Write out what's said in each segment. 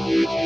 Música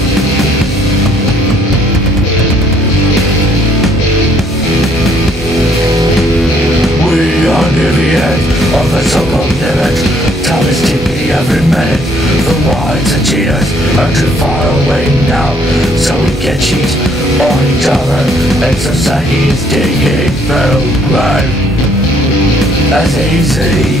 As easily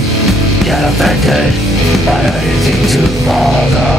get affected by anything to bother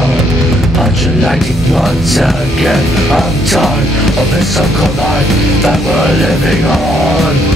Undulating once again I'm tired of this so-called life that we're living on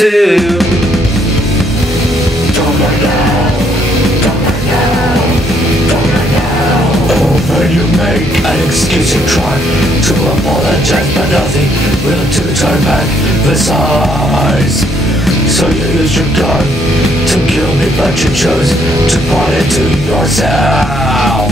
into. Don't run now. Don't run now. Don't now. Oh, when you make an excuse you try to apologize, but nothing will to turn back the size. So you use your gun to kill me, but you chose to point it to yourself.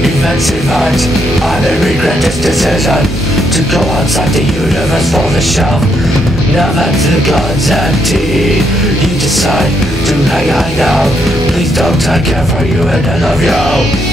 Events event, I may regret this decision to go outside the universe for the shelf. Now that the gun's empty, you decide to hang on now. Please don't I care for you and I love you.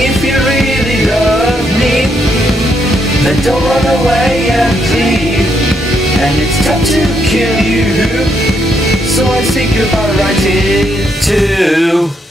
If you really love me, then don't run away and plead. And it's time to kill you. So I say goodbye right into.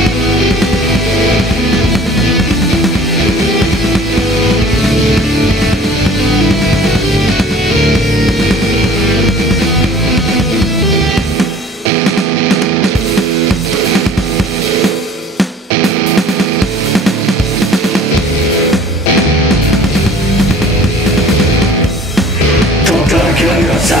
Don't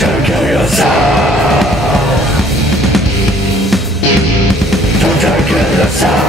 to kill yourself. Don't yourself.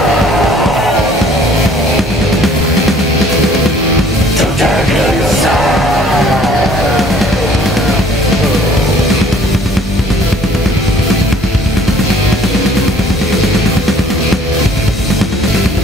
Don't yourself.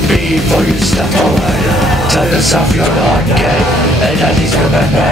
Before you step away Tell yourself you're not gay And at least remember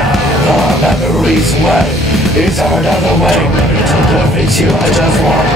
Our memories way. Is there another way. To convince you. I just want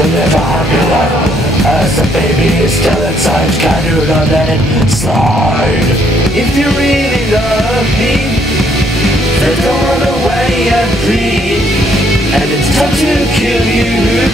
To live a happy life. As the baby is still inside Can you not let it slide? If you really love me Then don't run away and plead. And it's time to kill you.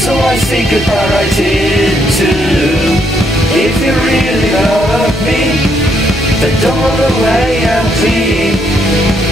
So I say goodbye right into the door the way I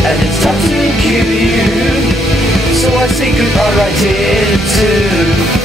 And it's tough to kill you So I say goodbye right here too.